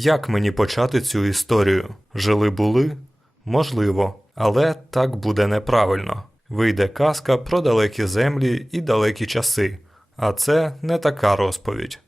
Як мені почати цю історію? Жили були? Можливо, але так буде неправильно. Вийде казка про далекі землі і далекі часи, а це не така розповідь.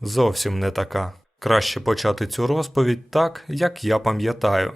Зовсім не така. Краще почати цю розповідь так, як я пам'ятаю.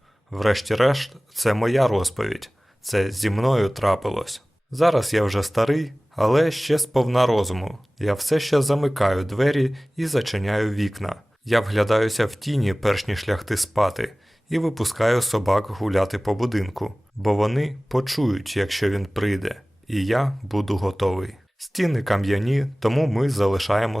Врешті-решт, це моя розповідь. Це зі мною трапилось. Зараз я вже старий, але ще сповна розуму. Я все ще замикаю двері і зачиняю вікна. Я вглядаюся в тіні, перш ніж лягти спати, і випускаю собак гуляти по будинку, бо вони почують, якщо він прийде, і я буду готовий. Стіни кам'яні, тому ми залишаємо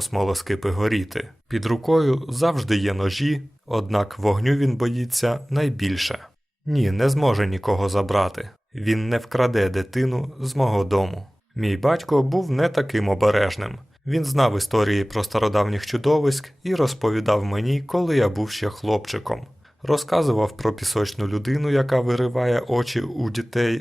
смолоскипи горіти. Під рукою завжди є ножі, однак вогню він боїться найбільше. Ні, не зможе нікого забрати. Він не вкраде дитину з мого дому. Мій батько був не таким обережним. Він знав історії про стародавніх чудовиськ і розповідав мені, коли я був ще хлопчиком. Розказував про пісочну людину, яка вириває очі у дітей,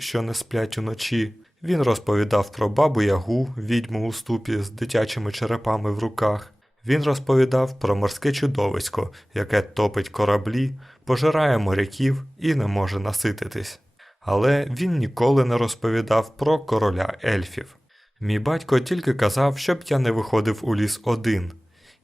що не сплять уночі. Він розповідав про бабу Ягу, відьму у ступі з дитячими черепами в руках. Він розповідав про морське чудовисько, яке топить кораблі, пожирає моряків і не може насититись. Але він ніколи не розповідав про короля ельфів. Мій батько тільки казав, щоб я не виходив у ліс один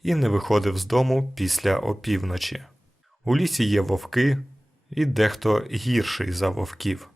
і не виходив з дому після опівночі. У лісі є вовки, і дехто гірший за вовків.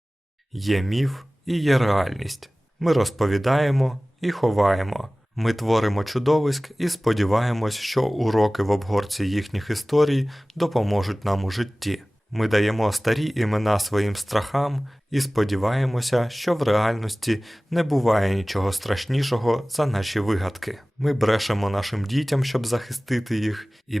Є міф і є реальність. Ми розповідаємо і ховаємо. Ми творимо чудовиськ і сподіваємось, що уроки в обгорці їхніх історій допоможуть нам у житті. Ми даємо старі імена своїм страхам і сподіваємося, що в реальності не буває нічого страшнішого за наші вигадки. Ми брешемо нашим дітям, щоб захистити їх, і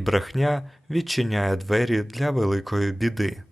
брехня відчиняє двері для великої біди.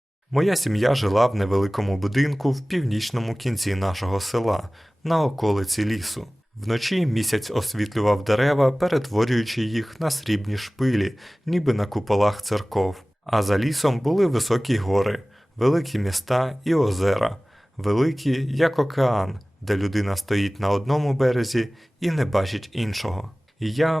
Моя сім'я жила в невеликому будинку в північному кінці нашого села, на околиці лісу. Вночі місяць освітлював дерева, перетворюючи їх на срібні шпилі, ніби на куполах церков. А за лісом були високі гори, великі міста і озера, великі, як океан, де людина стоїть на одному березі і не бачить іншого. І я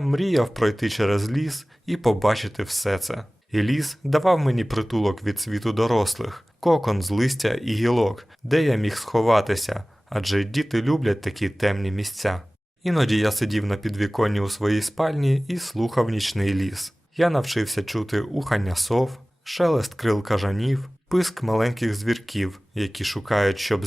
мріяв пройти через ліс і побачити все це. І ліс давав мені притулок від світу дорослих, кокон з листя і гілок, де я міг сховатися, адже діти люблять такі темні місця. Іноді я сидів на підвіконні у своїй спальні і слухав нічний ліс. Я навчився чути ухання сов, шелест крил кажанів, писк маленьких звірків, які шукають, щоб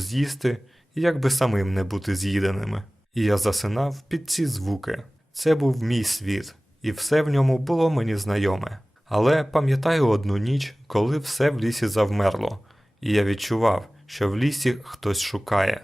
з'їсти, як би самим не бути з'їденими. І я засинав під ці звуки. Це був мій світ, і все в ньому було мені знайоме. Але пам'ятаю одну ніч, коли все в лісі завмерло, і я відчував, що в лісі хтось шукає,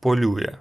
полює.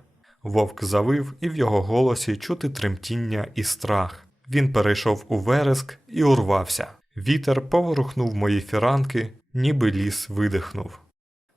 Вовк завив, і в його голосі чути тремтіння і страх. Він перейшов у вереск і урвався. Вітер поворухнув мої фіранки, ніби ліс видихнув.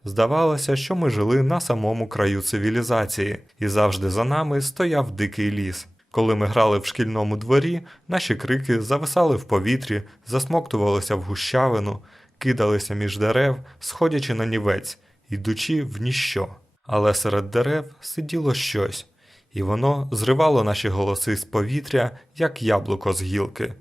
Здавалося, що ми жили на самому краю цивілізації, і завжди за нами стояв дикий ліс. Коли ми грали в шкільному дворі, наші крики зависали в повітрі, засмоктувалися в гущавину, кидалися між дерев, сходячи на нівець, ідучи в ніщо. Але серед дерев сиділо щось, і воно зривало наші голоси з повітря, як яблуко з гілки,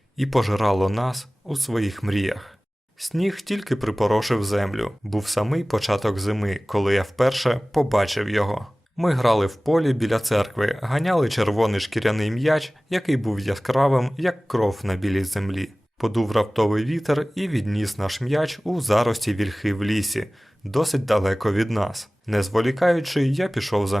і пожирало нас у своїх мріях. Сніг тільки припорошив землю, був самий початок зими, коли я вперше побачив його. Ми грали в полі біля церкви, ганяли червоний шкіряний м'яч, який був яскравим, як кров на білій землі. Подув раптовий вітер і відніс наш м'яч у зарості вільхи в лісі, досить далеко від нас. Не зволікаючи, я пішов за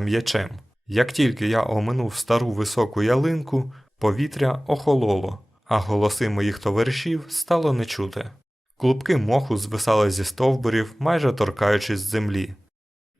м'ячем. Як тільки я оминув стару високу ялинку, повітря охололо, а голоси моїх товаришів стало не чути. Клубки моху звисали зі стовбурів, майже торкаючись землі.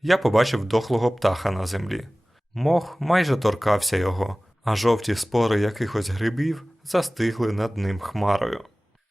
Я побачив дохлого птаха на землі. Мох майже торкався його, а жовті спори якихось грибів застигли над ним хмарою.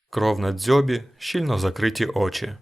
Кров на дзьобі, щільно закриті очі.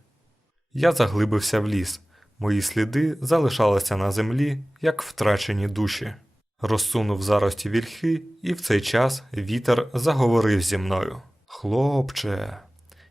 Я заглибився в ліс. Мої сліди залишалися на землі, як втрачені душі. Розсунув зарості вільхи, і в цей час вітер заговорив зі мною. Хлопче,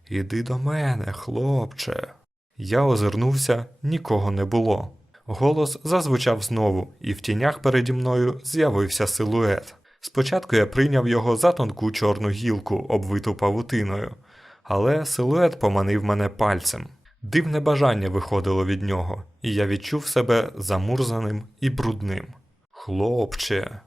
іди до мене, хлопче. Я озирнувся, нікого не було. Голос зазвучав знову, і в тінях переді мною з'явився силует. Спочатку я прийняв його за тонку чорну гілку, обвиту павутиною, але силует поманив мене пальцем. Дивне бажання виходило від нього, і я відчув себе замурзаним і брудним. Хлопче,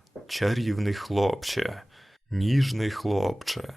чарівний хлопче, ніжний хлопче,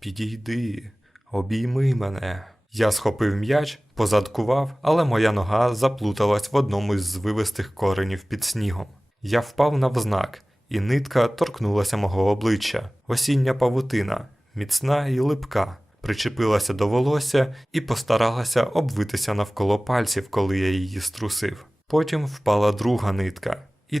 підійди, обійми мене. Я схопив м'яч, позадкував, але моя нога заплуталась в одному із звивистих коренів під снігом. Я впав навзнак, і нитка торкнулася мого обличчя. Осіння павутина, міцна і липка, причепилася до волосся і постаралася обвитися навколо пальців, коли я її струсив. Потім впала друга нитка, і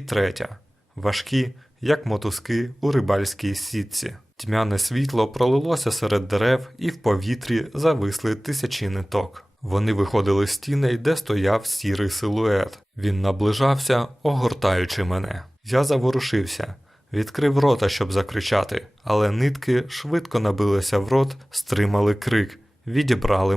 третя, важкі, як мотузки у рибальській сітці. Тьмяне світло пролилося серед дерев, і в повітрі зависли тисячі ниток. Вони виходили з тіней, де стояв сірий силует. Він наближався, огортаючи мене. Я заворушився, відкрив рота, щоб закричати, але нитки швидко набилися в рот, стримали крик, відібрали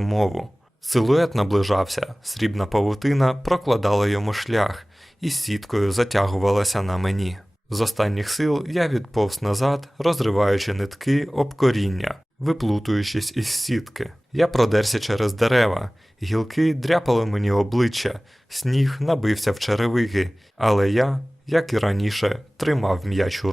мову. Силует наближався, срібна павутина прокладала йому шлях і сіткою затягувалася на мені. З останніх сил я відповз назад, розриваючи нитки об коріння, виплутуючись із сітки. Я продерся через дерева, гілки дряпали мені обличчя, сніг набився в черевики, але я, як і раніше, тримав м'яч у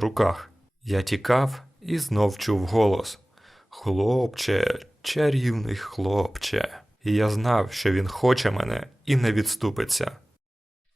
руках. Я тікав і знов чув голос: Хлопче, чарівний хлопче. І я знав, що він хоче мене і не відступиться.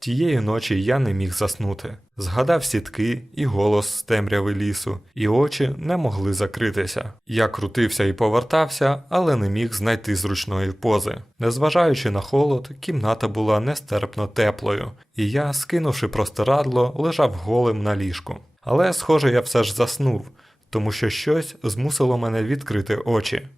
Тієї ночі я не міг заснути. Згадав сітки і голос з темряви лісу, і очі не могли закритися. Я крутився і повертався, але не міг знайти зручної пози. Незважаючи на холод, кімната була нестерпно теплою, і я, скинувши простирадло, лежав голим на ліжку. Але, схоже, я все ж заснув, тому що щось змусило мене відкрити очі.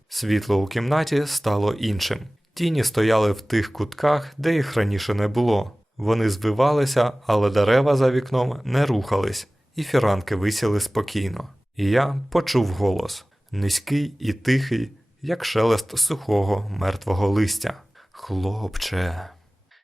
Світло у кімнаті стало іншим. Тіні стояли в тих кутках, де їх раніше не було. Вони звивалися, але дерева за вікном не рухались, і фіранки висіли спокійно. І я почув голос низький і тихий, як шелест сухого мертвого листя. Хлопче.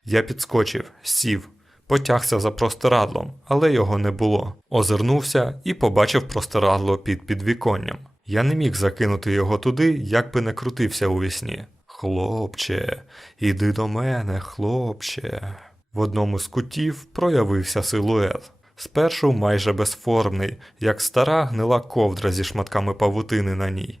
Я підскочив, сів, потягся за простирадлом, але його не було. Озирнувся і побачив простирадло під підвіконням. Я не міг закинути його туди, як би не крутився у вісні. Хлопче, іди до мене, хлопче. В одному з кутів проявився силует. Спершу майже безформний, як стара гнила ковдра зі шматками павутини на ній.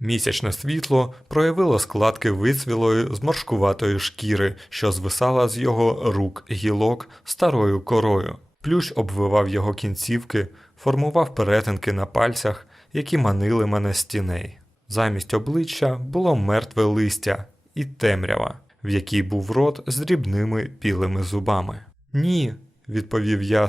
Місячне світло проявило складки вицвілої зморшкуватої шкіри, що звисала з його рук гілок старою корою. Плющ обвивав його кінцівки, формував перетинки на пальцях, які манили мене з тіней. Замість обличчя було мертве листя і темрява в якій був рот з дрібними білими зубами. Ні, відповів я,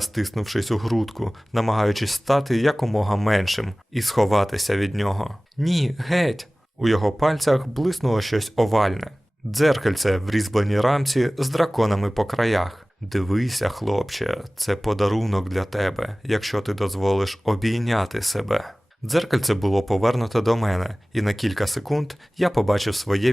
стиснувшись у грудку, намагаючись стати якомога меншим і сховатися від нього. Ні, геть. У його пальцях блиснуло щось овальне, дзеркальце в різьбленій рамці з драконами по краях. Дивися, хлопче, це подарунок для тебе, якщо ти дозволиш обійняти себе. Дзеркальце було повернуте до мене, і на кілька секунд я побачив своє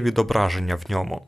відображення в ньому.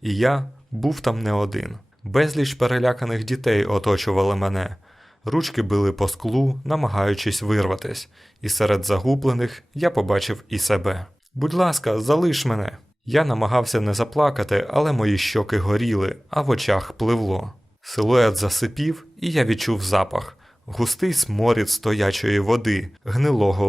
І я був там не один. Безліч переляканих дітей оточували мене. Ручки били по склу, намагаючись вирватись, і серед загублених я побачив і себе. Будь ласка, залиш мене. Я намагався не заплакати, але мої щоки горіли, а в очах пливло. Силует засипів, і я відчув запах густий сморід стоячої води, гнилого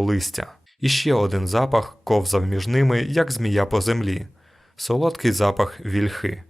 листя. І ще один запах ковзав між ними, як змія по землі солодкий запах вільхи.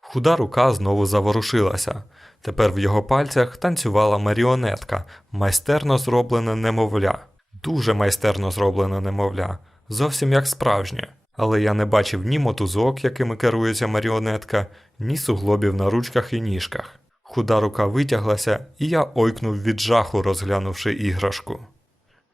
Худа рука знову заворушилася. Тепер в його пальцях танцювала маріонетка, майстерно зроблене немовля, дуже майстерно зроблене немовля, зовсім як справжнє. Але я не бачив ні мотузок, якими керується маріонетка, ні суглобів на ручках і ніжках. Худа рука витяглася, і я ойкнув від жаху, розглянувши іграшку.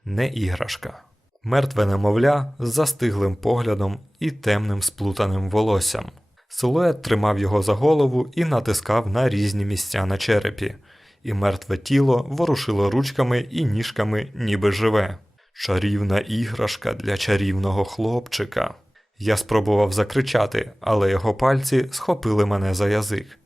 Не іграшка. Мертве немовля з застиглим поглядом і темним сплутаним волоссям. Силует тримав його за голову і натискав на різні місця на черепі, і мертве тіло ворушило ручками і ніжками, ніби живе. Чарівна іграшка для чарівного хлопчика. Я спробував закричати, але його пальці схопили мене за язик.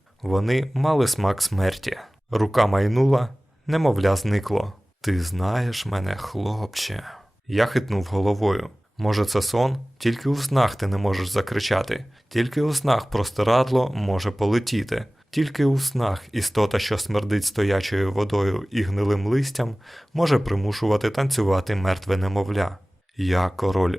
Вони мали смак смерті. Рука майнула, немовля зникло. Ти знаєш мене, хлопче. Я хитнув головою. Може, це сон? Тільки у снах ти не можеш закричати, тільки у снах простирадло може полетіти, тільки у снах істота, що смердить стоячою водою і гнилим листям, може примушувати танцювати мертве немовля. Я король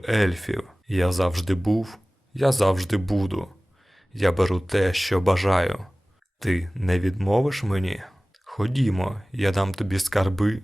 ельфів, я завжди був, я завжди буду. Я беру те, що бажаю. Ти не відмовиш мені? Ходімо, я дам тобі скарби,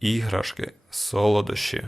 іграшки, солодощі.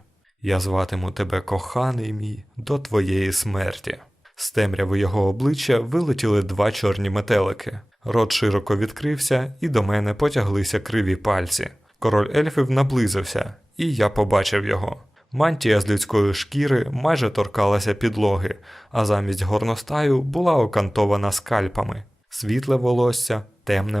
Я зватиму тебе коханий мій до твоєї смерті. З темряви його обличчя вилетіли два чорні метелики. Рот широко відкрився, і до мене потяглися криві пальці. Король ельфів наблизився, і я побачив його. Мантія з людської шкіри майже торкалася підлоги, а замість горностаю була окантована скальпами. Світле волосся, темне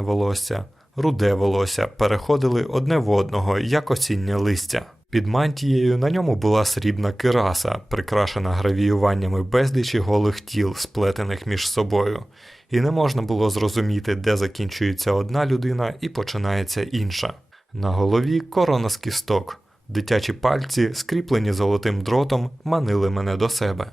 волосся, руде волосся переходили одне в одного, як осіннє листя. Під мантією на ньому була срібна кираса, прикрашена гравіюваннями безлічі голих тіл, сплетених між собою, і не можна було зрозуміти, де закінчується одна людина і починається інша. На голові корона з кісток. Дитячі пальці, скріплені золотим дротом, манили мене до себе.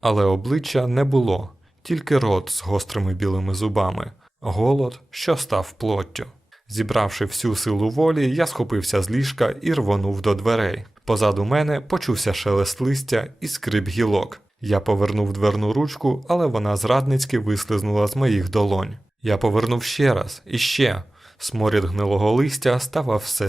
Але обличчя не було, тільки рот з гострими білими зубами, голод, що став плоттю. Зібравши всю силу волі, я схопився з ліжка і рвонув до дверей. Позаду мене почувся шелест листя і скрип гілок. Я повернув дверну ручку, але вона зрадницьки вислизнула з моїх долонь. Я повернув ще раз і ще. Сморід гнилого листя ставав все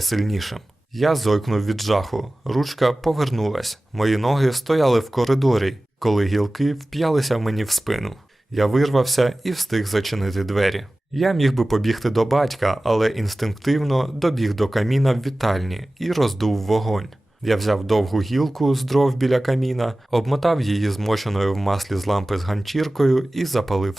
сильнішим. Я зойкнув від жаху, ручка повернулась, мої ноги стояли в коридорі, коли гілки вп'ялися мені в спину. Я вирвався і встиг зачинити двері. Я міг би побігти до батька, але інстинктивно добіг до каміна в вітальні і роздув вогонь. Я взяв довгу гілку з дров біля каміна, обмотав її змоченою в маслі з лампи з ганчіркою і запалив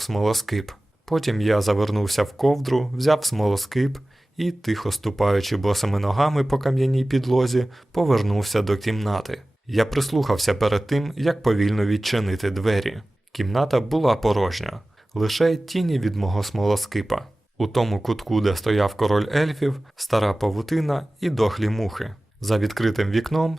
смолоскип. Потім я завернувся в ковдру, взяв смолоскип і, тихо ступаючи босими ногами по кам'яній підлозі, повернувся до кімнати. Я прислухався перед тим, як повільно відчинити двері. Кімната була порожня, лише тіні від мого смолоскипа. У тому кутку, де стояв король ельфів, стара павутина і дохлі мухи. За відкритим вікном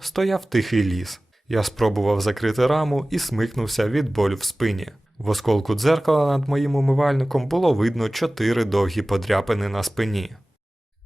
стояв тихий ліс. Я спробував закрити раму і смикнувся від болю в спині. В осколку дзеркала над моїм умивальником було видно чотири довгі подряпини на спині.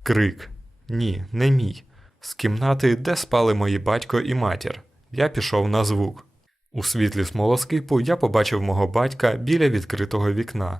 Крик. Ні, не мій. З кімнати, де спали мої батько і матір. Я пішов на звук. У світлі смолоскипу я побачив мого батька біля відкритого вікна,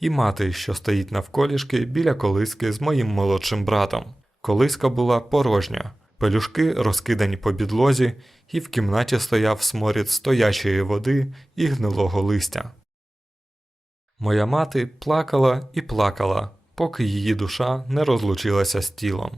і мати, що стоїть навколішки біля колиски з моїм молодшим братом. Колиска була порожня, пелюшки розкидані по підлозі, і в кімнаті стояв сморід стоячої води і гнилого листя. Моя мати плакала і плакала, поки її душа не розлучилася з тілом.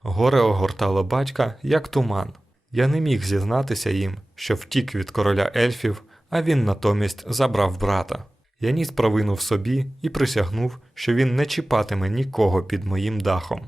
Горе огортало батька, як туман. Я не міг зізнатися їм, що втік від короля ельфів, а він натомість забрав брата. Я ніс провину в собі і присягнув, що він не чіпатиме нікого під моїм дахом.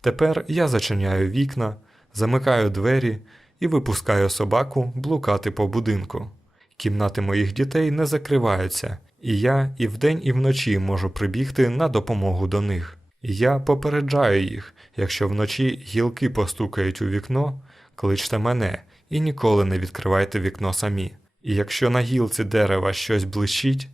Тепер я зачиняю вікна, замикаю двері і випускаю собаку блукати по будинку. Кімнати моїх дітей не закриваються, і я і вдень, і вночі можу прибігти на допомогу до них. Я попереджаю їх, якщо вночі гілки постукають у вікно, кличте мене і ніколи не відкривайте вікно самі. І якщо на гілці дерева щось блищить,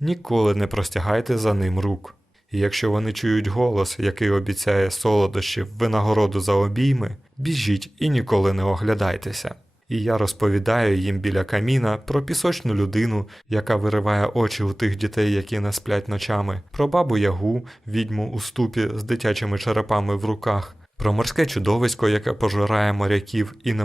ніколи не простягайте за ним рук. І якщо вони чують голос, який обіцяє солодощі винагороду за обійми, біжіть і ніколи не оглядайтеся. І я розповідаю їм біля каміна про пісочну людину, яка вириває очі у тих дітей, які не сплять ночами, про бабу Ягу, відьму у ступі з дитячими черепами в руках, про морське чудовисько, яке пожирає моряків і не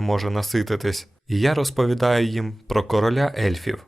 може насититись. І я розповідаю їм про короля ельфів.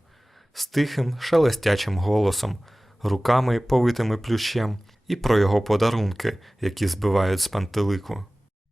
З тихим, шелестячим голосом, руками, повитими плющем, і про його подарунки, які збивають з пантелику,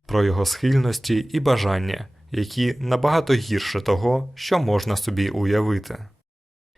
про його схильності і бажання, які набагато гірше того, що можна собі уявити.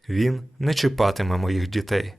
Він не чіпатиме моїх дітей.